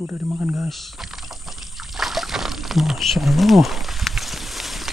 udah dimakan guys. Masya Allah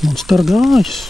monster guys.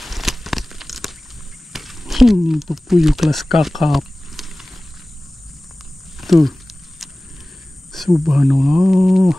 Ini pepuyuh kelas kakap. Tuh. Subhanallah.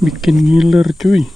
Bikin ngiler cuy.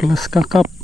Kelas kakap.